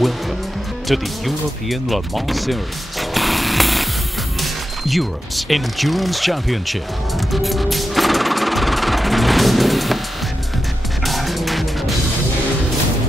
to the European Le Mans Series. Europe's Endurance Championship.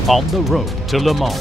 On the road to Le Mans.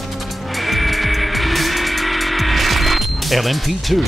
LMP2.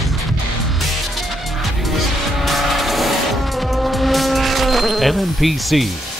LMPC.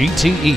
GTE.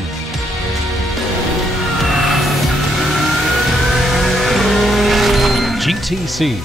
GTC.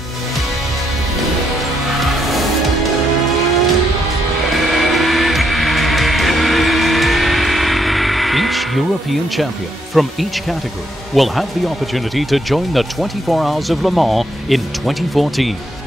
Each European champion from each category will have the opportunity to join the 24 Hours of Le Mans in 2014.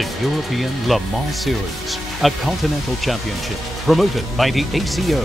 The European Le Mans Series, a continental championship promoted by the ACO.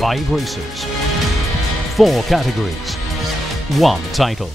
Five races, four categories, one title.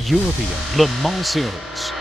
European Le Mans Series.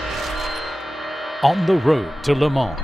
On the road to Le Mans.